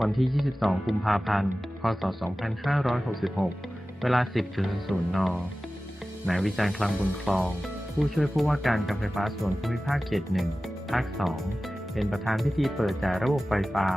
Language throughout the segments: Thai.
วันที่ 22 กุมภาพันธ์ พศ 2566 เวลา 10.00 น นายวิจารณ์คลังบุญคลอง ผู้ช่วยผู้ว่าการการไฟฟ้าส่วนภูมิภาคเขต1ภาค 2 เป็นประธานพิธีเปิดจ่ายระบบไฟฟ้า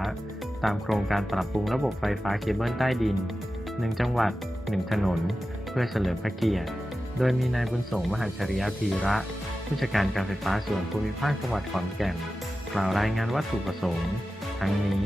ตามโครงการปรับปรุงระบบไฟฟ้าเคเบิลใต้ดิน 1 จังหวัด 1 ถนน เพื่อเฉลิมพระเกียรติ โดยมีนายบุญส่งมหาชริยพีระ ผู้จัดการการไฟฟ้าส่วนภูมิภาคจังหวัดขอนแก่น กล่าวรายงานวัตถุประสงค์ ทั้งนี้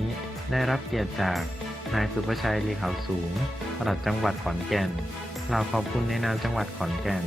ได้รับเกียรติจาก นายสุภชัยลีขาวสูงปลัดจังหวัดขอนแก่นกล่าวขอบคุณในนามจังหวัดขอนแก่น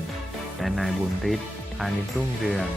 และนายบุญฤทธิ์พานิชรุ่งเรือง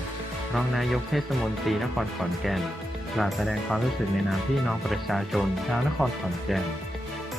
รองนายกเทศมนตรีนครขอนแก่นกล่าวแสดงความรู้สึกในนามพี่น้องประชาชนชาวนครขอนแก่น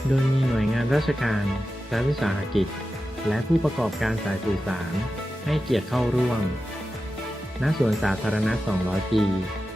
โดยมีหน่วยงานราชการและวิสาหกิจ และผู้ประกอบการสายสื่อสาร ให้เกียรติเข้าร่วม ณ สวนสาธารณะ 200 ปี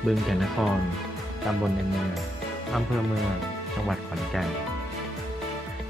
บึงแก่นนคร ตำบลในเมือง อำเภอเมือง จังหวัดขอนแก่น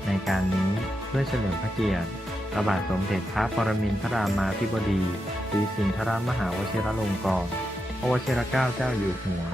ในการนี้เพื่อเฉลิมพระเกียรติพระบาทสมเด็จพระปรมินทรามาธิบดีศรีสินทรามหาวชิรลงกรณ์พระวชิรเกล้าเจ้าอยู่หัว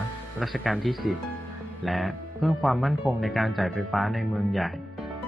รัชกาลที่ 10 และเพื่อความมั่นคงในการจ่ายไฟฟ้าในเมืองใหญ่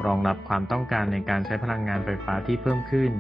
รองรับความต้องการในการใช้พลังงานไฟฟ้าที่เพิ่มขึ้น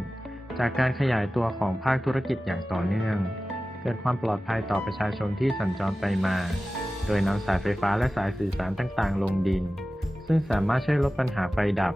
จากการขยายตัวของภาคธุรกิจอย่างต่อเนื่อง เกิดความปลอดภัยต่อประชาชนที่สัญจรไปมา ดยนำสายไฟฟ้าและสายสื่อสารต่างๆ ลงดิน ซึ่งสามารถช่วยลดปัญหาไฟดับ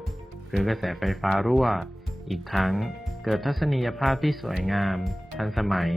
หรือกระแสไฟฟ้ารั่ว อีกทั้งเกิดทัศนียภาพที่สวยงาม ทันสมัย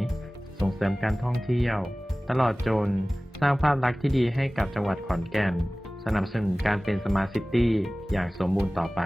ส่งเสริมการท่องเที่ยว ตลอดจนสร้างภาพลักษณ์ที่ดีให้กับจังหวัดขอนแก่น สนับสนุนการเป็นสมาร์ทซิตี้อย่างสมบูรณ์ต่อไป